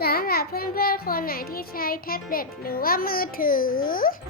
สำหรับเพื่อนๆ คนไหนที่ใช้แท็บเล็ตหรือว่ามือถือ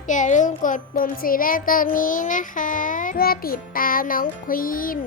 อย่าลืมกดปุ่มสีแดงตรงนี้นะคะ เพื่อติดตามน้องควีน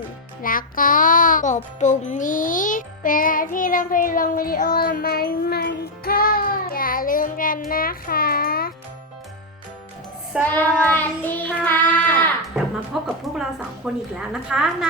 แล้วก็กดปุ่มนี้ เวลาที่เราไปลงวิดีโอใหม่ๆก็อย่าลืมกันนะคะ สวัสดีค่ะ กลับมาพบกับพวกเราสองคนอีกแล้วนะคะใน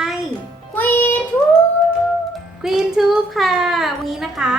ควีนทู Green Tube ค่ะ วันนี้นะคะ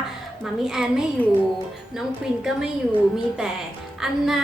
มามีแอนไม่อยู่ น้องควินก็ไม่อยู่ มีแต่อันนา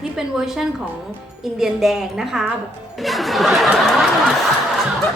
ที่เป็นเวอร์ชั่นของอินเดียนแดงนะคะ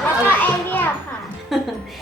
แล้วก็เอเรียลค่ะ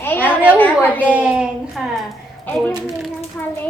แอนเรียลหัวแดงค่ะ เอเรียลในน้ำทะเล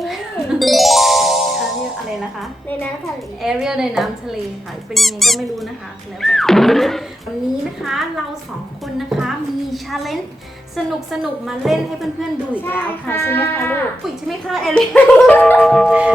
แอนเรียลอะไรนะคะ ในน้ำทะเลแอเรียลในน้ำทะเลค่ะ เป็นยังไงก็ไม่รู้นะคะ แล้วแต่วันนี้นะคะเราสองคนนะคะมีชาเลนจ์สนุกสนุกๆมาเล่นให้เพื่อนๆดูอีกแล้วค่ะใช่ไหมคะลูกปุ๋ยใช่ไหมคะแอเรียล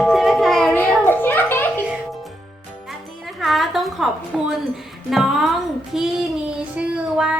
ใช่ไหมคะแอเรียลใช่อันนี้นะคะต้องขอบคุณน้องที่มีชื่อว่า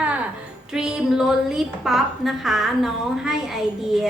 Dream Lonely Pop นะคะ น้องให้ไอเดีย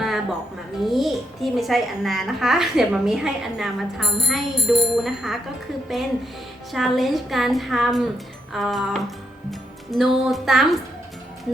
มาบอกมามีที่ไม่ใช่อันนานะคะ เดี๋ยวมามีให้อันนามาทำให้ดูนะคะ ก็คือเป็น challenge การทำ no thumb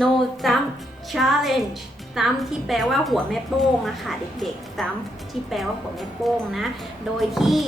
no thumb challenge ตัมที่แปลว่าหัวแม่โป้งอะค่ะเด็กๆตัมที่แปลว่าหัวแม่โป้งนะ โดยที่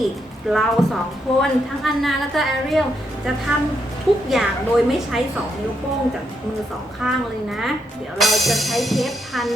เราสองคนทั้งอันนาแล้วก็แอเรียลจะทำทุกอย่างโดยไม่ใช้ 2 นิ้วโป้งจากมือสองข้างเลยนะ เดี๋ยวเราจะใช้เทปพัน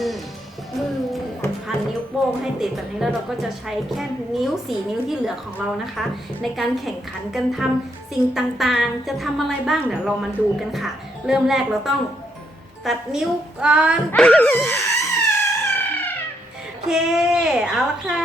มือพันนิ้วโป้งให้ติดแบบนี้แล้วเราก็จะใช้แค่นิ้ว4นิ้วที่เหลือของเรานะคะ ในการแข่งขันกันทำสิ่งต่างๆ จะทำอะไรบ้างเดี๋ยวเรามาดูกันค่ะ เริ่มแรกเราต้องตัดนิ้วก่อนโอเคเอาละค่ะ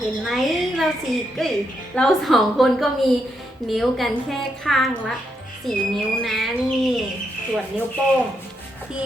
เห็นไหมเราสี่เอ้ยเราสองคนก็มีนิ้วกันแค่ข้างละสี่นิ้วนะนี่ ส่วนนิ้วโป้งที่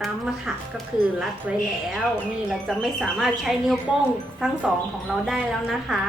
ตั้มมาค่ะ ก็คือรัดไว้แล้ว นี่เราจะไม่สามารถใช้นิ้วโป้งทั้งสองของเราได้แล้วนะคะ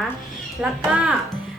แล้วก็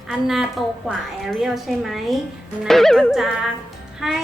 อันนาโตกว่าแอเรียลใช่ไหมอันนาก็จะให้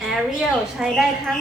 แอเรียลใช้ได้ทั้ง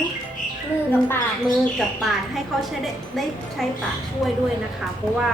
มือกับปากมือกับปากให้เขาใช้ได้ได้ใช้ปากช่วยด้วยนะคะ เพราะว่า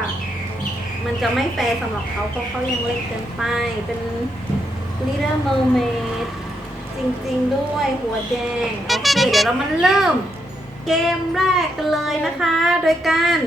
มันจะไม่แฟร์สำหรับเขาเพราะเขายังเล็กเกินไป เป็น Little Mermaid จริงๆด้วยหัวแดง โอเค เดี๋ยวเรามาเริ่ม เกมแรกกันเลยนะคะ โดยการ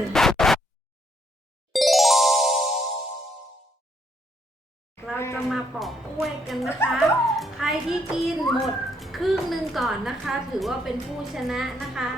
เราจะมาปอกกล้วยกันนะคะ ใครที่กินหมดครึ่งหนึ่งก่อนนะคะ ถือว่าเป็นผู้ชนะนะคะ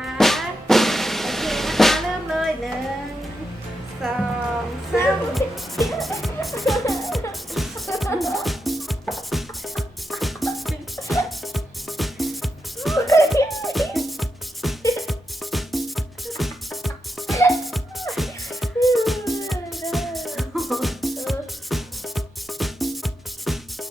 โอเคนะคะ เริ่มเลยหนึ่งสองสาม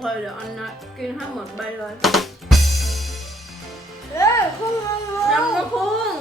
เคเดี๋ยวอันนะกินให้หมดใบเลยเออคุ้งงงยังกระพุ้ง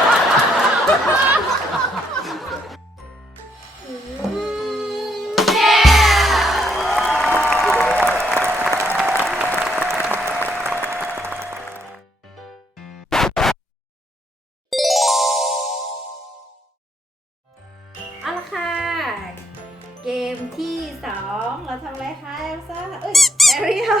เกมที่สองเราทำอะไรคะเอลซ่าเอ้ยแอเรียล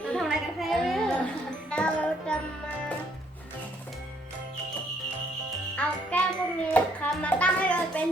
เราทำอะไรกันคะแอเรียลเราจะมา เอาแก้วพวกนี้นะคะมาตั้งให้มันเป็น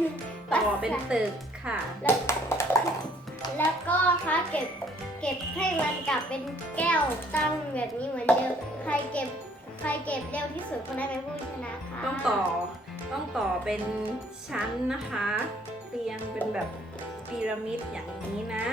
ต่อเป็นตึกค่ะ แล้วแล้วก็คะเก็บเก็บให้มันกลับเป็นแก้วตั้งแบบนี้เหมือนเดิมใครเก็บใครเก็บเร็วที่สุดคนนั้นเป็นผู้ชนะค่ะต้องต่อต้องต่อเป็นชั้นนะคะ เตียงเป็นแบบพีระมิดอย่างนี้นะ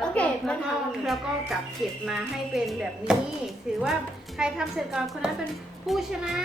โอเคแล้วก็แล้วก็กลับเก็บมาให้เป็นแบบนี้ ถือว่าใครทำเสร็จก่อนคนนั้นเป็นผู้ชนะ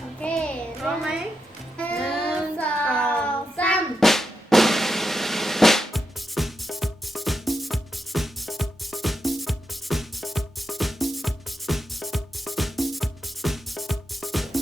โอเคพร้อมไหมหนึ่งสองสาม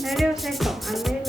แล้วเรียใช้สองอันไม่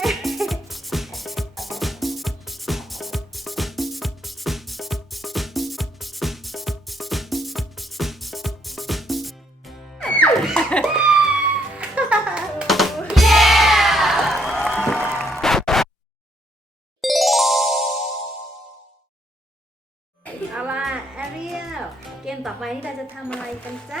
ที่เราจะทำอะไรกันจ๊ะ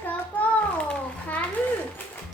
โกโก้คั้น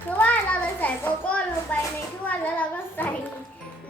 คือว่าเราจะใส่โกโก้ลงไปในถ้วยแล้วเราก็ใส่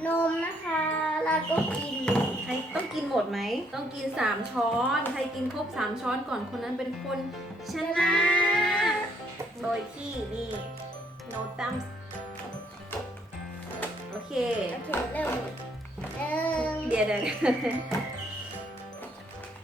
นมนะคะ แล้วก็กินใครต้องกินหมดไหม ต้องกิน 3 ช้อน ใครกินครบ 3 ช้อนก่อนคนนั้นเป็นคนชนะ โดยที่นี่ no thumbs โอเค โอเคเริ่มหนึ่งเดี๋ยวเดี๋ยว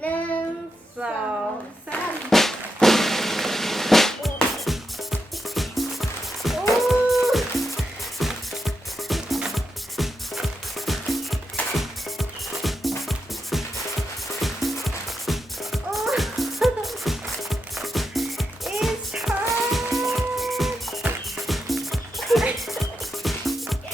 หนึ่งสองสาม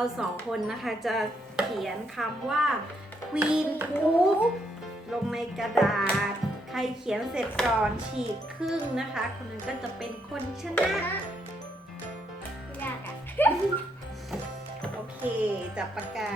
เราสองคนนะคะจะเขียนคำว่า Queen Poop ลงในกระดาษ ใครเขียนเสร็จก่อนฉีกครึ่งนะคะ คนนั้นก็จะเป็นคนชนะ ยากอะโอเคจับปากกา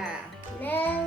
หนึ่ง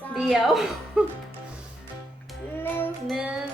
สองเดี๋ยว หนึ่งหนึ่ง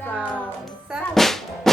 สองสาม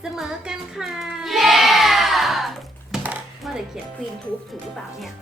เสมอกันค่ะเมื่อไหร่เขียน Queen Tube ถูกหรือเปล่าเนี่ย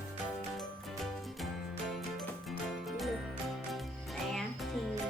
ไหนอะ T U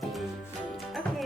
G G โอเค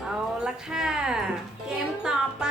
เอาละค่ะ เกมต่อไป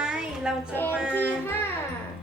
เราเกจะมมาที่ห้า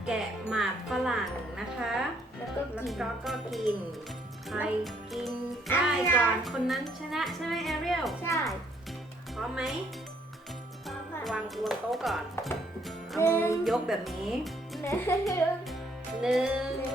แกะหมากฝรั่งนะคะ แล้วก็แล้วกินก็ก็กิน ใครกินได้ก่อนคนนั้นชนะใช่ไหมแอเรียลใช่พร้อมไหมพร้อมค่ะวางบนโต๊ะก่อนเอาหนึ่มืงอยกแบบนี้หนึ่งหนึ่งหนึ่งสอง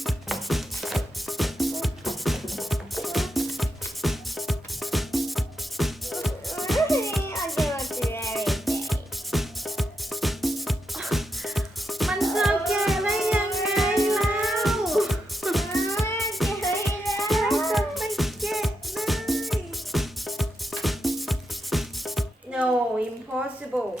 impossible.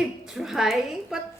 keep trying, but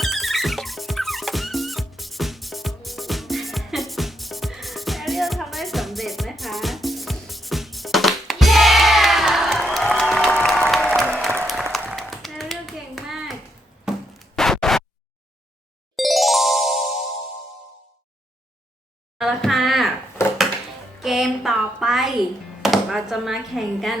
เราจะมาแข่งกัน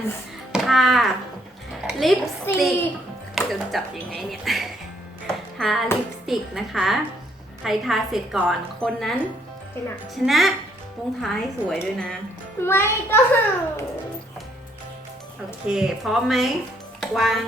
ทาลิปสติกจะจับยังไงเนี่ยทาลิปสติกนะคะ ใครทาเสร็จก่อนคนนั้นเป็นอะชนะต้องทาให้สวยด้วยนะ ไม่ต้องโอเค พร้อมไหม วาง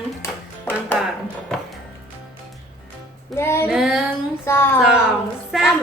วางก่อนหนึ่งหนึ่งสอสองงสาม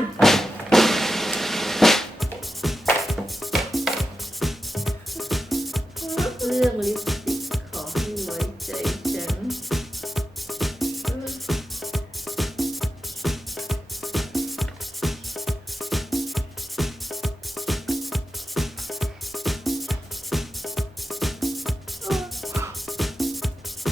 เ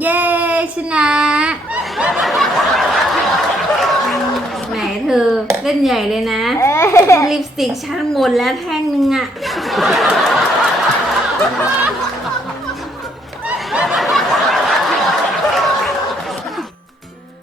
เย้ชนะแหมเธอเล่นใหญ่เลยนะ ลิปสติกฉันหมดแล้วแท่งนึงอะ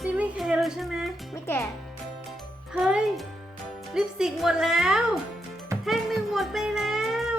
นี่ไม่แคร์แล้วใช่ไหมไม่แก่ เฮ้ย ลิปสติกหมดแล้ว แท่งหนึ่งหมดไปแล้ว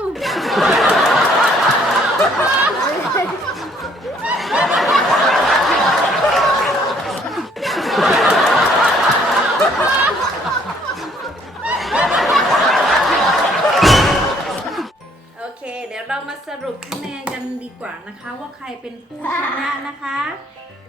สรุปคะแนนกันดีกว่านะคะ ว่าใครเป็นผู้ชนะนะคะ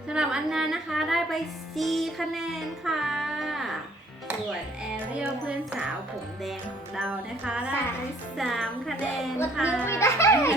สำหรับอันนานะคะได้ไป 4 คะแนนค่ะ ส่วนแอเรียลเพื่อนสาวผมแดงของเรานะคะ ได้ไป3คะแนนกดค่ะ นิ้วไม่ได้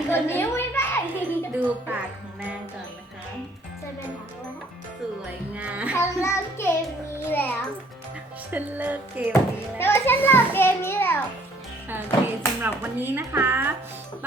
กดนิ้วไม่ได้ดูปากของนางก่อนนะคะ จะเป็นหนักแล้วสวยงาม ฉันเลิกเกมนี้แล้วฉันเลิกเกมนี้แต่แล้วว่าฉันเลิกเกมนี้แล้ว โอเคสำหรับวันนี้นะคะ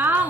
ต้อง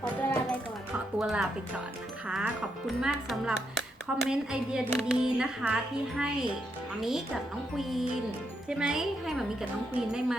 ขอตัวลาไปก่อน ขอตัวลาไปก่อนนะคะ ขอบคุณมากสำหรับคอมเมนต์ไอเดียดีๆนะคะ ที่ให้มามิกับน้องควีนใช่ไหมให้มามิกับน้องควีนได้มา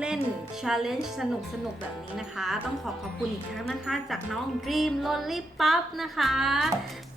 เล่น challenge สนุกสนุกๆแบบนี้นะคะ ต้องขอขอบคุณอีกครั้งนะคะ จากน้อง Dream Lollipop นะคะ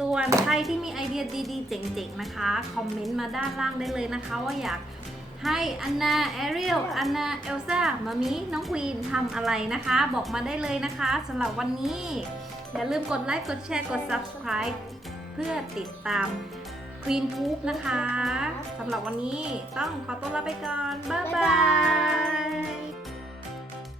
ส่วนใครที่มีไอเดียดีๆ เจ๋งๆนะคะ คอมเมนต์มาด้านล่างได้เลยนะคะ ว่าอยาก ให้อันนาแอเรียลอันนาเอลซ่ามามิน้องควีนทำอะไรนะคะ บอกมาได้เลยนะคะสำหรับวันนี้ อย่าลืมกดไลค์กดแชร์กด subscribe เพื่อติดตาม Queen Tube นะคะสำหรับวันนี้ต้องขอตัวลาไปก่อน บ๊ายบาย